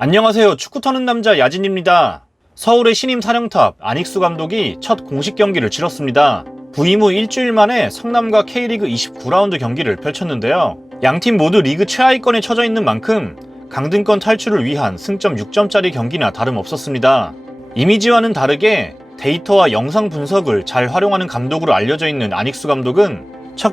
안녕하세요. 축구 터는 남자 야진입니다. 서울의 신임 사령탑 안익수 감독이 첫 공식 경기를 치렀습니다. 부임 후 일주일 만에 성남과 K리그 29라운드 경기를 펼쳤는데요. 양팀 모두 리그 최하위권에 처져 있는 만큼 강등권 탈출을 위한 승점 6점짜리 경기나 다름없었습니다. 이미지와는 다르게 데이터와 영상 분석을 잘 활용하는 감독으로 알려져 있는 안익수 감독은 첫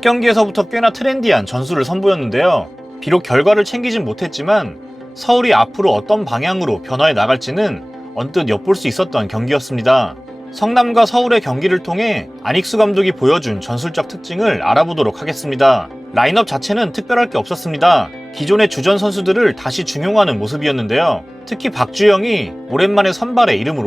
경기에서부터 꽤나 트렌디한 전술을 선보였는데요. 비록 결과를 챙기진 못했지만 서울이 앞으로 어떤 방향으로 변화해 나갈지는 언뜻 엿볼 수 있었던 경기였습니다. 성남과 서울의 경기를 통해 안익수 감독이 보여준 전술적 특징을 알아보도록 하겠습니다. 라인업 자체는 특별할 게 없었습니다. 기존의 주전 선수들을 다시 중용하는 모습이었는데요. 특히 박주영이 오랜만에 선발에 이름을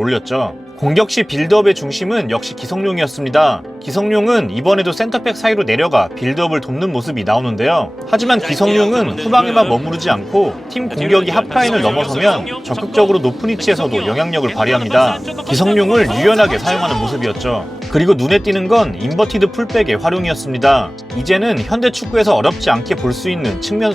올렸죠. 공격 시 빌드업의 중심은 역시 기성용이었습니다. 기성용은 이번에도 센터백 사이로 내려가 빌드업을 돕는 모습이 나오는데요. 하지만 기성용은 후방에만 머무르지 않고 팀 공격이 하프라인을 넘어서면 적극적으로 높은 위치에서도 영향력을 발휘합니다. 기성용을 유연하게 사용하는 모습이었죠. 그리고 눈에 띄는 건 인버티드 풀백의 활용이었습니다. 이제는 현대 축구에서 어렵지 않게 볼 수 있는 측면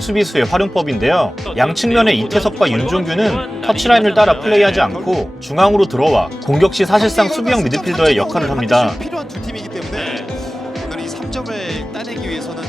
수비수의 활용법인데요. 양 측면의 이태석과 윤종규는 터치라인을 따라 플레이하지 않고 중앙으로 들어와 공격 시 사실상 수비형 미드필더의 역할을 합니다. 필요한 두 팀이기 때문에 이 3점을 따내기 위해서는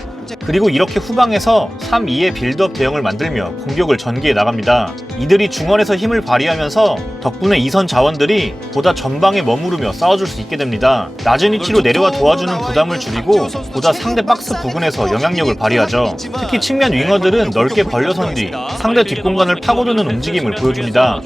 그리고 이렇게 후방에서 3-2의 빌드업 대형을 만들며 공격을 전개해 나갑니다. 이들이 중원에서 힘을 발휘하면서 덕분에 이선 자원들이 보다 전방에 머무르며 싸워줄 수 있게 됩니다. 낮은 위치로 내려와 도와주는 부담을 줄이고 보다 상대 박스 부근에서 영향력을 발휘하죠. 특히 측면 윙어들은 넓게 벌려선 뒤 상대 뒷공간을 파고드는 움직임을 보여줍니다.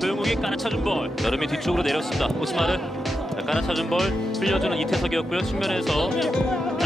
여름이 뒤쪽으로 내렸습니다 오스마르 자, 깔아차준 볼 흘려주는 이태석이었고요 측면에서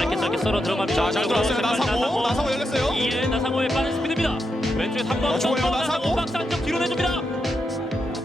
짧게 짧게 썰어 들어갑니다 자, 잘 들어왔어요. 나상호. 나상호 열렸어요. 이에 나상호의 빠른 스피드입니다 왼쪽에 3번 어, 좋아요, 나상호. 안쪽 뒤로 내줍니다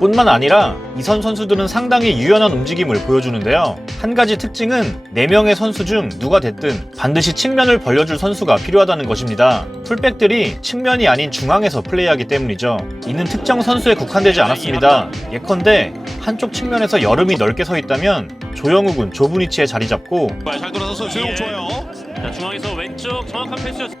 뿐만 아니라 이선 선수들은 상당히 유연한 움직임을 보여주는데요. 한 가지 특징은 4명의 선수 중 누가 됐든 반드시 측면을 벌려줄 선수가 필요하다는 것입니다. 풀백들이 측면이 아닌 중앙에서 플레이하기 때문이죠. 이는 특정 선수에 국한되지 않았습니다. 예컨대 한쪽 측면에서 여름이 넓게 서 있다면 조영욱은 좁은 위치에 자리 잡고 잘 돌아서서 조용 좋아요. 자 중앙에서 왼쪽 정확한 패스였습니다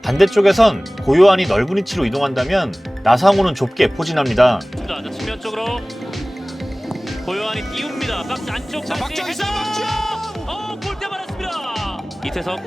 반대쪽에선 고요한이 넓은 위치로 이동한다면 나상호는 좁게 포진합니다. 자 측면 쪽으로 고요한이 띄웁니다 박스 안쪽 자, 박정희 씨, 박정! 어 골대 받았습니다 이태석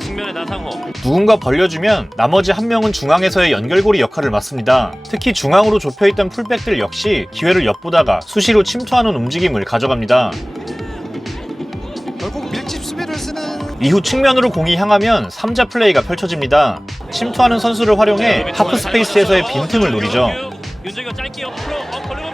측면에 나상호 누군가 벌려주면 나머지 한 명은 중앙에서의 연결고리 역할을 맡습니다. 특히 중앙으로 좁혀있던 풀백들 역시 기회를 엿보다가 수시로 침투하는 움직임을 가져갑니다. 결국 밀집 수비를 쓰는 이후 측면으로 공이 향하면 3자 플레이가 펼쳐집니다. 침투하는 선수를 활용해 하프 스페이스에서의 빈틈을 노리죠. 윤정이가 짧게 옆으로 어, 버렸습니다.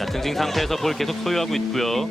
자 등진 상태에서 볼 계속 소유하고 있고요.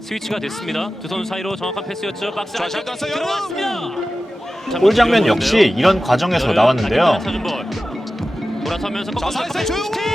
스위치가 됐습니다. 두 선수 사이로 정확한 패스였죠. 박스 자, 안쪽. 들어왔습니다. 골 장면 역시 이런 과정에서 나왔는데요. 돌아서면서 자, 꺾어서!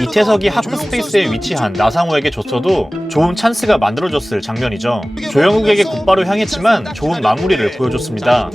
이태석이 하프 스페이스에 위치한 나상호에게 줬어도 좋은 찬스가 만들어졌을 장면이죠. 조영욱에게 곧바로 향했지만 좋은 마무리를 보여줬습니다.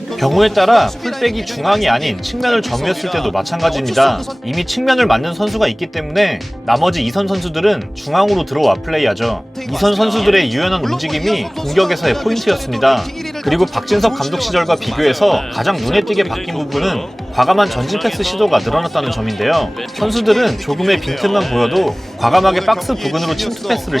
경우에 따라 풀백이 중앙이 아닌 측면을 점유했을 때도 마찬가지입니다. 이미 측면을 맞는 선수가 있기 때문에 나머지 이선 선수들은 중앙으로 들어와 플레이하죠. 이선 선수들의 유연한 움직임이 공격에서의 포인트였습니다. 그리고 박진석 감독 시절과 비교해서 가장 눈에 띄게 바뀐 부분은 과감한 전진 패스 시도가 늘어났다는 점인데요. 선수들은 조금의 빈틈만 보여도 과감하게 박스 부근으로 침투 패스를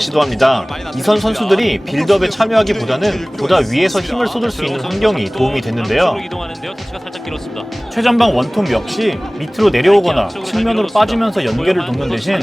시도합니다. 이선 선수들이 빌드업에 참여하기보다는 보다 위에서 힘을 쏟을 수 있는 환경이 도움이 됐는데요. 최전방 원톱 역시 밑으로 내려오거나 측면으로 빠지면서 연계를 돕는 대신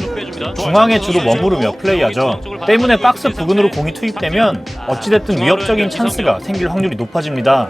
중앙에 주로 머무르며 플레이하죠. 때문에 박스 부근으로 공이 투입되면 어찌됐든 위협적인 찬스가 생길 확률이 높아집니다.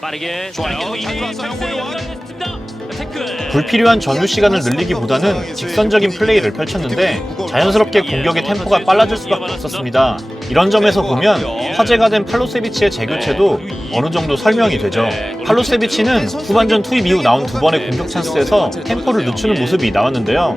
빠르게 좋아요. 연결됐습니다. 태클. 불필요한 전유 시간을 늘리기보다는 직선적인 플레이를 펼쳤는데 자연스럽게 공격의 템포가 빨라질 수밖에 없었습니다. 이런 점에서 보면 화제가 된 팔로세비치의 재교체도 어느 정도 설명이 되죠. 팔로세비치는 후반전 투입 이후 나온 두 번의 공격 찬스에서 템포를 늦추는 모습이 나왔는데요.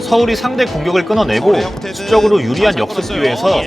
서울이 상대 공격을 끊어내고 수적으로 유리한 역습 기회에서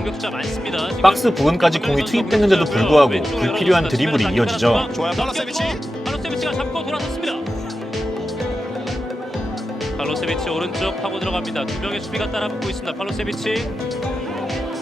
공격자 많습니다. 지금 박스 부근까지 공이 투입됐는데도 불구하고 불필요한 드리블이 이어지죠. 좋아요. 팔로세비치. 팔로세비치가 잡고 돌아섰습니다. 팔로세비치 오른쪽 파고 들어갑니다. 두 명의 수비가 따라붙고 있습니다. 팔로세비치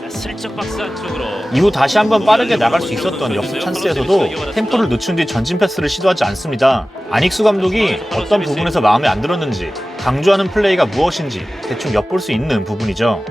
슬쩍 박스 안쪽으로 이후 다시 한번 빠르게 나갈 수 있었던 역습 찬스에서도 템포를 늦춘 뒤 전진 패스를 시도하지 않습니다. 안익수 감독이 어떤 부분에서 마음에 안 들었는지 강조하는 플레이가 무엇인지 대충 엿볼 수 있는 부분이죠.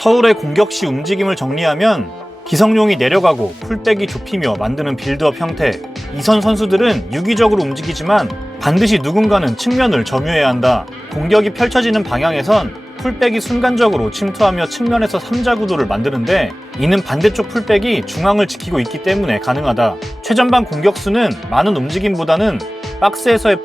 서울의 공격 시 움직임을 정리하면 기성용이 내려가고 풀백이 좁히며 만드는 빌드업 형태. 이선 선수들은 유기적으로 움직이지만 반드시 누군가는 측면을 점유해야 한다. 공격이 펼쳐지는 방향에선 풀백이 순간적으로 침투하며 측면에서 3자 구도를 만드는데 이는 반대쪽 풀백이 중앙을 지키고 있기 때문에 가능하다. 최전방 공격수는 많은 움직임보다는 박스에서의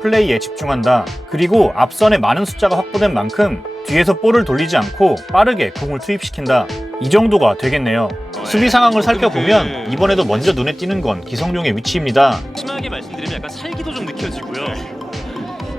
플레이에 집중한다. 그리고 앞선에 많은 숫자가 확보된 만큼 뒤에서 볼을 돌리지 않고 빠르게 공을 투입시킨다. 이 정도가 되겠네요. 수비 상황을 살펴보면 이번에도 먼저 눈에 띄는 건 기성용의 위치입니다. 심하게 말씀드리면 약간 살기도 좀 느껴지고요.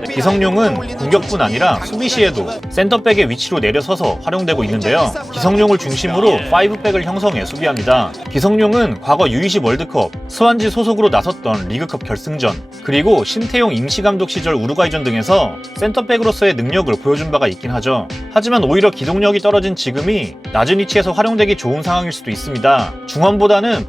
기성용은 공격뿐 아니라 수비 시에도 센터백의 위치로 내려서서 활용되고 있는데요. 기성용을 중심으로 5백을 형성해 수비합니다. 기성용은 과거 U20 월드컵, 스완지 소속으로 나섰던 리그컵 결승전, 그리고 신태용 임시감독 시절 우루과이전 등에서 센터백으로서의 능력을 보여준 바가 있긴 하죠. 하지만 오히려 기동력이 떨어진 지금이 낮은 위치에서 활용되기 좋은 상황일 수도 있습니다. 중원보다는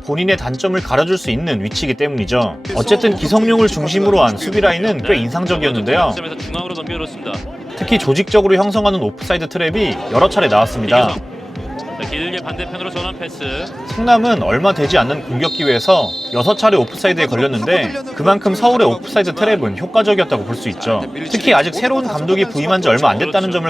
본인의 단점을 가려줄 수 있는 위치이기 때문이죠. 어쨌든 기성용을 중심으로 한 수비 라인은 꽤 인상적이었는데요. 점에서 중앙으로 넘겨놓습니다. 특히 조직적으로 형성하는 오프사이드 트랩이 여러 차례 나왔습니다. 자, 길게 반대편으로 전환 패스. 성남은 얼마 되지 않는 공격 기회에서 6차례 오프사이드에 걸렸는데 그만큼 서울의 오프사이드 트랩은 효과적이었다고 볼 수 있죠. 특히 아직 새로운 감독이 부임한 지 얼마 안 됐다는 점을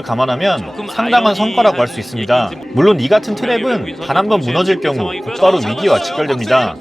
감안하면 상당한 성과라고 할 수 있습니다. 물론 이 같은 트랩은 단 한 번 무너질 경우 곧바로 위기와 직결됩니다.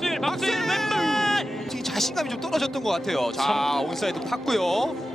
자신감이 좀 떨어졌던 것 같아요. 자 온사이드 팠고요.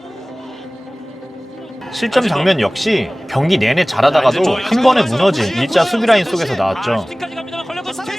실점 장면 역시 경기 내내 잘하다가도 한 번에 무너진 일자 수비 라인 속에서 아, 나왔죠. 슈팅까지 갑니다만 걸렸고 스틸.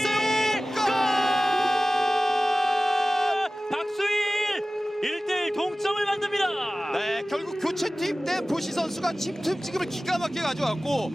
박수일 1대1 동점을 만듭니다. 네 결국 교체 투입된 보시 선수가 침투 지금을 기가 막히게 가져왔고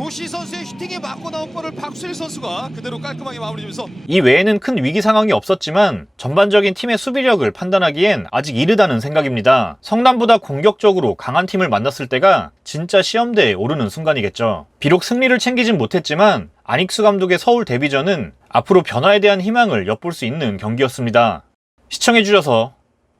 보시 선수의 슈팅에 맞고 나온 볼을 박수일 선수가 그대로 깔끔하게 마무리지면서 이 외에는 큰 위기 상황이 없었지만 전반적인 팀의 수비력을 판단하기엔 아직 이르다는 생각입니다. 성남보다 공격적으로 강한 팀을 만났을 때가 진짜 시험대에 오르는 순간이겠죠. 비록 승리를 챙기진 못했지만 안익수 감독의 서울 데뷔전은 앞으로 변화에 대한 희망을 엿볼 수 있는 경기였습니다. 시청해주셔서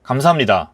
감사합니다.